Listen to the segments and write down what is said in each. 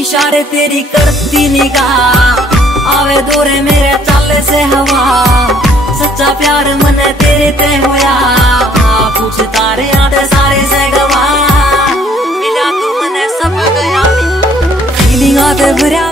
इशारे तेरी करती निगाह। आवे दूरे मेरे चाले से हवा। सच्चा प्यार मन तेरे ते होया। पूछ तारे आते सारे से गवा मिला तू मने सब गया। फीलिंग आते भरया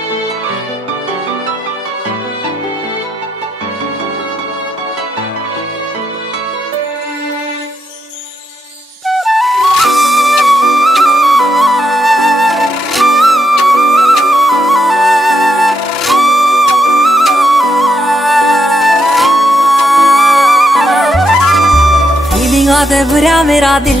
दे भरिया मेरा दिल,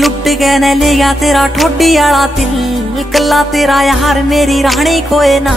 लुट के न ले गया तेरा ठोडी आला दिल। कला तेरा यार मेरी रानी कोई ना।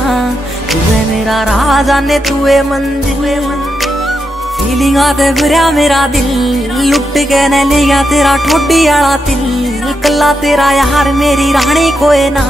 तू है मेरा राजा ने तू है मंदिर फीलिंग दे भरिया मेरा दिल, लुट के न ले गया तेरा ठोडी आला दिल। कला तेरा यार मेरी रानी कोई ना।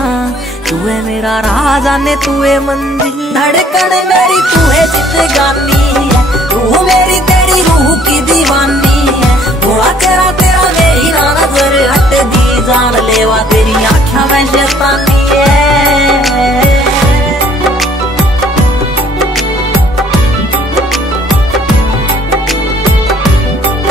तू है मेरा राजा ने तू है मंदिर धड़कन मेरी तू है जित गान।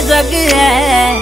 जग है।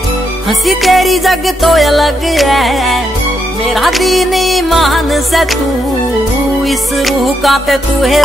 हँसी तेरी जग तो अलग है। मेरा दीन ईमान से तू इस रूह का ते तू है।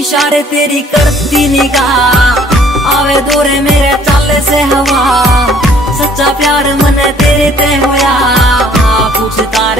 इशारे तेरी करती निगाह। आवे दूरे मेरे चाले से हवा। सच्चा प्यार मन तेरे ते होया।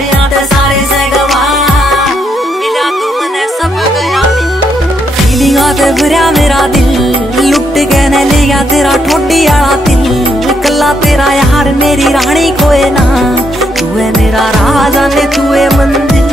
आते सारे से मने मेरा दिल। ने लिया तेरा ठोडी वाला दिल कल्ला तेरा यार मेरी रानी कोए ना तू है मेरा राजा ने तू है मंदिर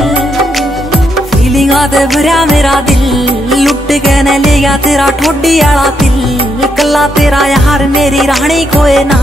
फीलिंगां ते भरिया मेरा दिल लुट ने लिया तेरा ठोडी वाला दिल कल्ला तेरा यार मेरी रानी कोए ना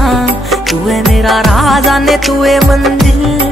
तू है मेरा राजा ने तू है मंदिर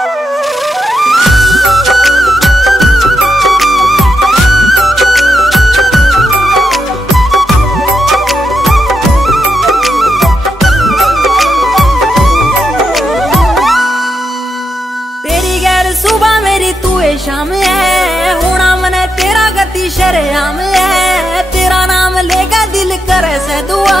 शाम है। होना मने तेरा गति शरेआम है। तेरा नाम लेगा दिल करे से दुआ।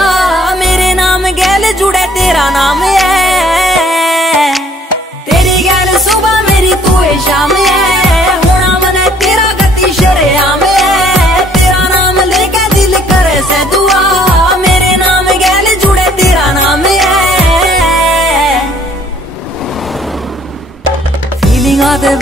मेरे नाम गैल जुड़े, तेरा नाम है।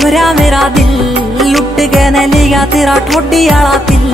भरिया मेरा दिल, लुट के ने लिया तेरा ठोडी आला दिल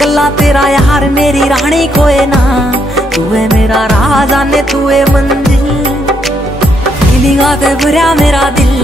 कल्ला तेरा यार, मेरी रानी कोए ना। तू है मेरा राजा ने तू है मंदिर फीलिंगां ते भरिया मेरा दिल,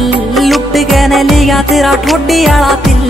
लुट के ने लिया तेरा ठोडी आला दिल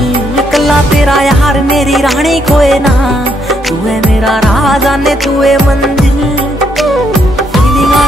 कला तेरा यार, मेरी रानी कोए ना। तू है मेरा राजा ने तू है मंदिर फीलिंगां